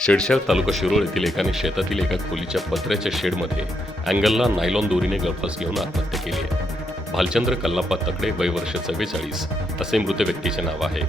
शेडशाळ तालुका शिरोळ येथील एकाने शेतातील एका खोलीच्या पत्र्याच्या शेडमध्ये अँगलला नायलॉन दोरीने गळफास घेऊन आत्महत्या केली आहे. भालचंद्र कल्लाप्पा तकडे वय वर्ष चव्वेचाळीस असे मृत व्यक्तीचे नाव आहे.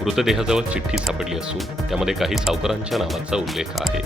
मृतदेहाजवळ चिठ्ठी सापडली असून त्यामध्ये काही सावकारांच्या नावाचा उल्लेख आहे.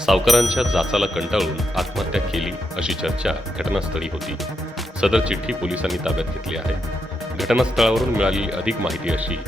सावकारांच्या जाचाला कंटाळून आत्महत्या केली अशी चर्चा घटनास्थळी होती. सदर चिठ्ठी पोलिसांनी ताब्यात घेतली आहे. घटनास्थळावरून मिळालेली अधिक माहिती अशी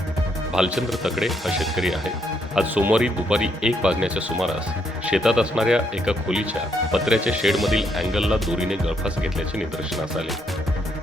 भालचंद्र तकडे हा शेतकरी आहे. आज सोमवारी दुपारी एक वाजण्याच्या सुमारास शेतात असणाऱ्या एका खोलीच्या पत्र्याच्या शेडमधील अँगलला दोरीने गळफास घेतल्याचे निदर्शनास आले.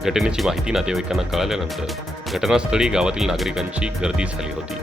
घटनेची माहिती नातेवाईकांना कळाल्यानंतर घटनास्थळी गावातील नागरिकांची गर्दी झाली होती.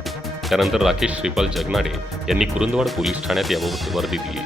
त्यानंतर राकेश श्रीपाल जगनाडे यांनी कुरुंदवाड पोलीस ठाण्यात याबाबत वर्दी दिली.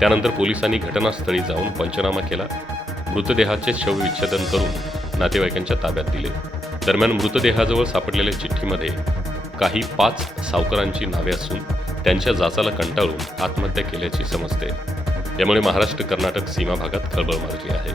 त्यानंतर पोलिसांनी घटनास्थळी जाऊन पंचनामा केला. मृतदेहाचे शवविच्छेदन करून नातेवाईकांच्या ताब्यात दिले. दरम्यान मृतदेहाजवळ सापडलेल्या चिठ्ठीमध्ये काही पाच सावकारांची नावे असून त्यांच्या जाचाला कंटाळून आत्महत्या केल्याची समजते. यामुळे महाराष्ट्र कर्नाटक सीमा भागात खळबळ माजली आहे.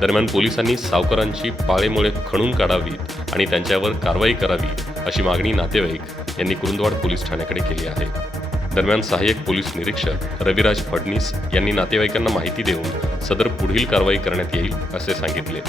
दरम्यान पोलिसांनी सावकारांची पाळेमुळे खणून काढावीत आणि त्यांच्यावर कारवाई करावी अशी मागणी नातेवाईक यांनी कुरुंदवाड पोलीस ठाण्याकडे केली आहे. दरम्यान सहाय्यक पोलीस निरीक्षक रविराज फडणीस यांनी नातेवाईकांना माहिती देऊन सदर पुढील कारवाई करण्यात येईल असे सांगितले.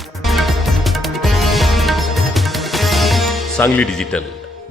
सांगली डिजिटल.